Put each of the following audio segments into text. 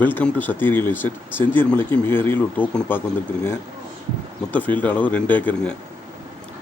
Welcome to Sathya real estate செஞ்சேர்மலைக்கு மிக அருகில் ஒரு தோப்புன்னு பார்க்க வந்திருக்குறேங்க. மொத்த ஃபீல்டு அளவு ரெண்டு ஏக்கருங்க.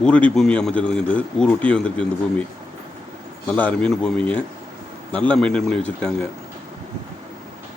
ஊரடி பூமி அமைஞ்சிருந்துங்க இது ஊர் ஒட்டியே வந்திருக்கு இந்த பூமி. நல்லா அருமையான பூமிங்க. நல்லா மெயின்டைன் பண்ணி வச்சுருக்காங்க.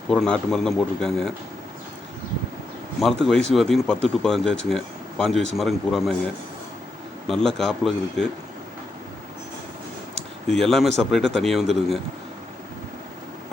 பூரா நாட்டு மரம் தான் போட்டிருக்காங்க. மரத்துக்கு வயசு பார்த்திங்கன்னா பத்து டு பதினஞ்சாச்சுங்க பாஞ்சு வயசு மரங்க பூராமேங்க. நல்லா காப்பில் இருக்குது இது எல்லாமே செப்பரேட்டாக தனியாக வந்துடுதுங்க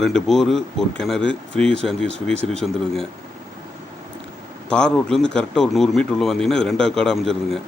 ரெண்டு போரு ஒரு கிணறு ஃப்ரீ சர்வீஸ் ஃப்ரீ சர்வீஸ் வந்துடுதுங்க தார் ரோட்லேருந்து கரெக்டாக ஒரு நூறு மீட்டர் உள்ளே வந்தீங்கன்னா இது ரெண்டாவது காடாக அமைஞ்சிருதுங்க.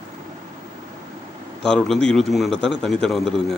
தார் ரோட்லேருந்து இருபத்தி மூணு இடத்தாட தனி தடை வந்துடுதுங்க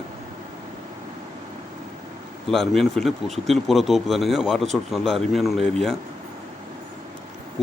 நல்லா அருமையான ஃபீல்டு சுற்றிலும் பூரா தோப்பு தானுங்க. வாட்டர் சோர்ஸ் நல்லா அருமையான உள்ள ஏரியா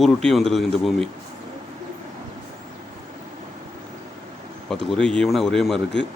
ஊருட்டியே வந்துடுதுங்க இந்த பூமி. பார்த்துக்கு ஒரே ஈவனாக ஒரே மாதிரி இருக்குது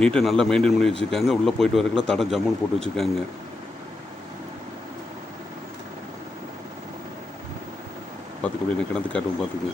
நீட்டாக நல்லா மெயின்டைன் பண்ணி வச்சுருக்காங்க. உள்ளே போயிட்டு வரக்குள்ள தடம் ஜம்முன்னு போட்டு வச்சுருக்காங்க. பார்த்துக்கூடிய எனக்கு கிணத்து காட்டும் பார்த்துங்க.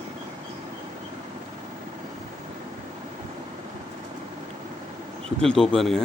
சுற்றில் தோப்பு தானுங்க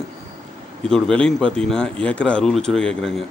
இதோட விலைன்னு பார்த்தீங்கன்னா ஏக்கரா அறுபது லட்ச ரூபா கேட்குறாங்க.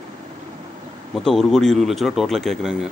மொத்தம் ஒரு கோடி இருபது லட்ச ரூபா டோட்டலாக கேட்குறாங்க.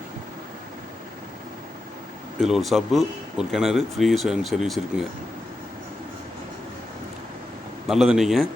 இதில் ஒரு சப்பு ஒரு கிணறு ஃப்ரீ சர்வீஸ் இருக்குங்க. நல்லது நீங்கள்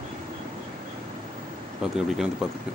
பார்த்து அப்படி கிணத்து பார்த்துங்க.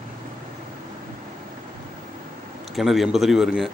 கிணறு எண்பது அடி வருங்க.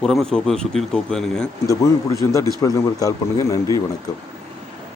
புறமே சோப்பு சுற்றிட்டு தோப்பு தானுங்க இந்த பூமி பிடிச்சிருந்தா டிஸ்பிளே நம்பருக்கு கால் பண்ணுங்கள் நன்றி வணக்கம்.